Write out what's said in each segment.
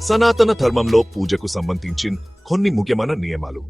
సనాతన ధర్మంలో పూజకు సంబంధించిన కొన్ని ముఖ్యమైన నియమాలు.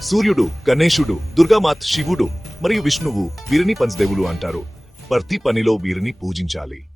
సూర్యుడు గణేశుడు దుర్గామాత్ శివుడు మరియు విష్ణువు వీరిని పంచదేవులు అంటారు. ప్రతి పనిలో వీరిని పూజించాలి.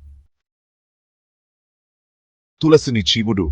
తులసిని శివుడు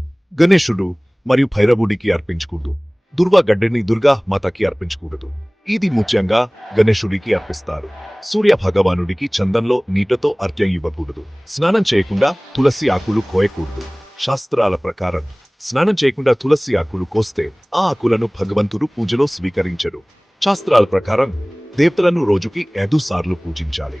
గణేశుడు మరియు భైరవుడికి అర్పించుకుంటూ దుర్వా గడ్డిని దుర్గా మాతకి అర్పించకూడదు. ఇది ముఖ్యంగా గణేశుడికి అర్పిస్తారు. సూర్య భగవానుడికి చందంలో నీటతో అర్ఘ్యం ఇవ్వకూడదు. స్నానం చేయకుండా తులసి ఆకులు కోయకూడదు. శాస్త్రాల ప్రకారం స్నానం చేయకుండా తులసి ఆకులు కోస్తే ఆ ఆకులను భగవంతుడు పూజలో స్వీకరించడు. శాస్త్రాల ప్రకారం దేవతలను రోజుకి ఐదు సార్లు పూజించాలి.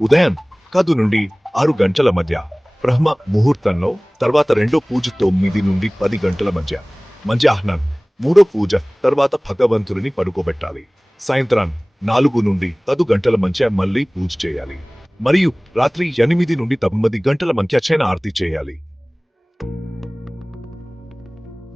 ఉదయం కదు నుండి ఆరు గంటల మధ్య బ్రహ్మ ముహూర్తంలో తర్వాత రెండో పూజ తొమ్మిది నుండి పది గంటల మధ్య మధ్యాహ్నం మూడో పూజ తర్వాత భగవంతుడిని పడుకోబెట్టాలి. సాయంత్రం నాలుగు నుండి పదు గంటల మధ్య మళ్ళీ పూజ చేయాలి. మరియు రాత్రి ఎనిమిది నుండి తొమ్మిది గంటల మధ్య చైన ఆర్తి చేయాలి.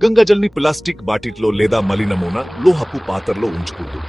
గంగాజల్ని ప్లాస్టిక్ బాటిల్లో లేదా మలినమూన లోహపు పాత్రలో ఉంచకూడదు.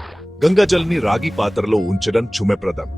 గంగాజల్ని రాగి పాత్రలో ఉంచడం చుమెప్రదం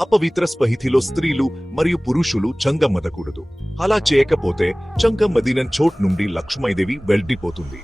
అపవిత్ర స్పహితిలో స్త్రీలు మరియు పురుషులు చంగమ్మదకూడదు అలా చేయకపోతే చంగమ్మదిన చోట్ నుండి లక్ష్మీదేవి వెళ్ళిపోతుంది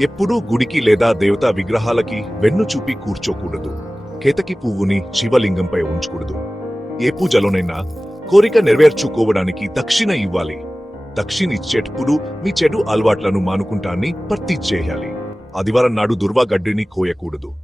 ఎప్పుడూ గుడికి లేదా దేవతా విగ్రహాలకి వెన్ను చూపి కూర్చోకూడదు. కేతకి పువ్వుని శివలింగంపై ఉంచకూడదు. ఏ పూజలోనైనా కోరిక నెరవేర్చుకోవడానికి దక్షిణ ఇవ్వాలి. దక్షిణ ఇచ్చేటప్పుడు మీ చెడు అలవాట్లను మానుకుంటాన్ని భర్తీ చేయాలి. ఆదివారం నాడు దుర్వా గడ్డిని కోయకూడదు.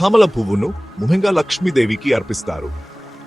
కమల పువ్వును ముఖ్యంగా లక్ష్మీదేవికి అర్పిస్తారు.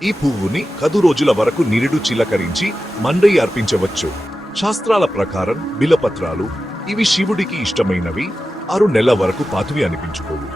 ఈ పువ్వుని కదు రోజుల వరకు నిరుడు చిలకరించి మండయి అర్పించవచ్చు. శాస్త్రాల ప్రకారం బిలపత్రాలు ఇవి శివుడికి ఇష్టమైనవి ఆరు నెలల వరకు పాతివి అనిపించుకోవు.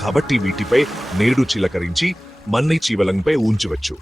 కాబట్టి వీటిపై నేడు చిలకరించి మన్నై చీవలంపై ఉంచవచ్చు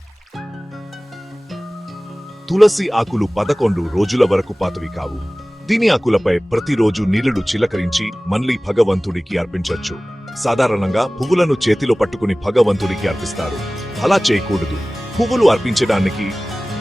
తులసి ఆకులు పదకొండు రోజుల వరకు పాతవి కావు. దీని ఆకులపై ప్రతిరోజు నీళ్ళు చిలకరించి మళ్ళీ భగవంతుడికి అర్పించవచ్చు సాధారణంగా పువ్వులను చేతిలో పట్టుకుని భగవంతుడికి అర్పిస్తారు. అలా చేయకూడదు. పువ్వులు అర్పించడానికి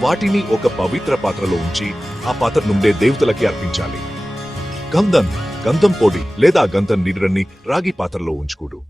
వాటిని ఒక పవిత్ర పాత్రలో ఉంచి ఆ పాత్ర నుండే దేవతలకి అర్పించాలి. గంధం గంధం పొడి లేదా గంధం నీడరన్ని రాగి పాత్రలో ఉంచుకోడు.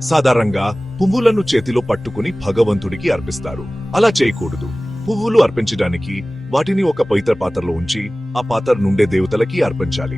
సాధారణంగా పువ్వులను చేతిలో పట్టుకుని భగవంతుడికి అర్పిస్తారు. అలా చేయకూడదు. పువ్వులు అర్పించడానికి వాటిని ఒక పవిత్ర పాత్రలో ఉంచి ఆ పాత్ర నుండే దేవతలకి అర్పించాలి.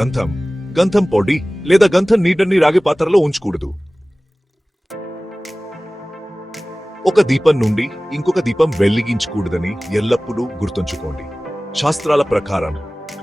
గంధం గంధం పొడి లేదా గంధం నీడని రాగి పాత్రలో ఉంచకూడదు. ఒక దీపం నుండి ఇంకొక దీపం వెలిగించకూడదని ఎల్లప్పుడూ గుర్తుంచుకోండి. శాస్త్రాల ప్రకారం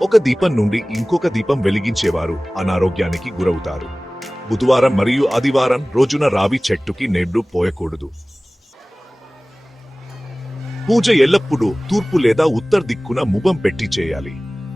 ఒక దీపం నుండి ఇంకొక దీపం వెలిగించేవారు అనారోగ్యానికి గురవుతారు. బుధవారం మరియు ఆదివారం రోజున రావి చెట్టుకి నెడ్డు పోయకూడదు. పూజ ఎల్లప్పుడూ తూర్పు లేదా ఉత్తర దిక్కున ముఖం పెట్టి చేయాలి.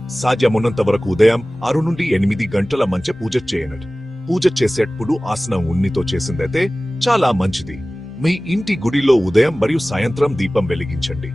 సాధ్యమున్నంత వరకు ఉదయం ఆరు నుండి ఎనిమిది గంటల మధ్య పూజ చేయనట్టు. పూజ చేసేటప్పుడు ఆసనం ఉన్నితో చేసిందైతే చాలా మంచిది. మీ ఇంటి గుడిలో ఉదయం మరియు సాయంత్రం దీపం వెలిగించండి.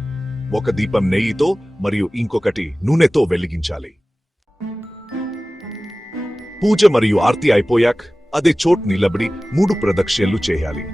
ఒక దీపం నెయ్యితో మరియు ఇంకొకటి నూనెతో వెలిగించాలి. పూజ మరియు ఆర్తి అయిపోయాక్ అదే చోట్ నిలబడి మూడు ప్రదక్షిణలు చేయాలి.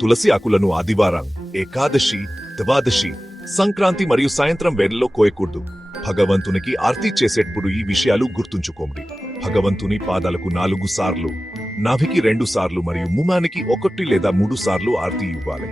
తులసి ఆకులను ఆదివారం ఏకాదశి ద్వాదశి సంక్రాంతి మరియు సాయంత్రం వేళల్లో కోయకూడదు. భగవంతునికి ఆర్తి చేసేటప్పుడు ఈ విషయాలు గుర్తుంచుకోండి. భగవంతుని పాదాలకు నాలుగు సార్లు నాభికి రెండు సార్లు మరియు ముమానికి ఒకటి లేదా మూడు సార్లు ఆర్తి ఇవ్వాలి.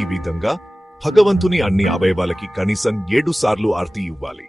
ఈ విధంగా భగవంతుని అన్ని అవయవాలకి కనీసం ఏడు సార్లు ఆర్తి ఇవ్వాలి.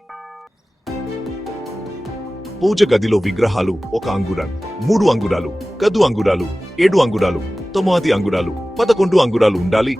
పూజ గదిలో విగ్రహాలు ఒక అంగురం మూడు అంగురాలు గదు అంగురాలు ఏడు అంగురాలు తొమ్మిది అంగురాలు పదకొండు అంగురాలు ఉండాలి.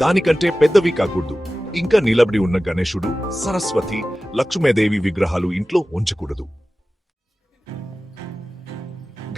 దానికంటే పెద్దవి కాకూడదు. ఇంకా నిలబడి ఉన్న గణేశుడు సరస్వతి లక్ష్మీదేవి విగ్రహాలు ఇంట్లో ఉంచకూడదు.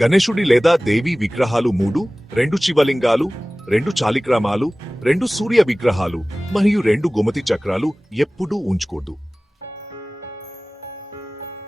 గణేశుడి లేదా దేవి విగ్రహాలు మూడు రెండు శివలింగాలు రెండు చాలిక్రామాలు రెండు సూర్య విగ్రహాలు మరియు రెండు గోమతి చక్రాలు ఎప్పుడూ ఉంచకూడదు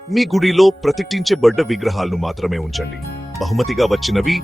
మీ గుడిలో ప్రతిష్ఠించబడ్డ విగ్రహాలను మాత్రమే ఉంచండి. బహుమతిగా వచ్చినవి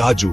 గాజు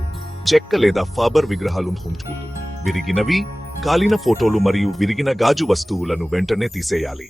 చెక్క లేదా ఫాబర్ విగ్రహాలు ఉంచకూడదు విరిగినవి కాలిన ఫోటోలు మరియు విరిగిన గాజు వస్తువులను వెంటనే తీసేయాలి.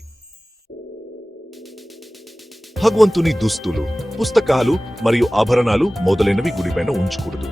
భగవంతుని దుస్తులు పుస్తకాలు మరియు ఆభరణాలు మొదలైనవి గుడిపైన ఉంచకూడదు.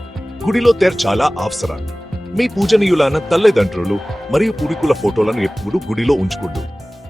గుడిలో తెర చాలా అవసరం. మీ పూజనీయులైన తల్లిదండ్రులు మరియు పుడికుల ఫోటోలను ఎప్పుడు గుడిలో ఉంచకూడదు.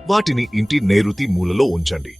వాటిని ఇంటి నేరుతి మూలలో ఉంచండి.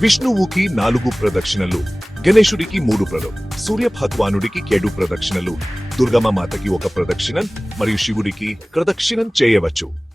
విష్ణువుకి నాలుగు ప్రదక్షిణలు గణేశుడికి మూడు ప్రదం సూర్య భగవానుడికి ఏడు ప్రదక్షిణలు దుర్గమ్మ మాతకి ఒక ప్రదక్షిణం మరియు శివుడికి ప్రదక్షిణం చేయవచ్చు.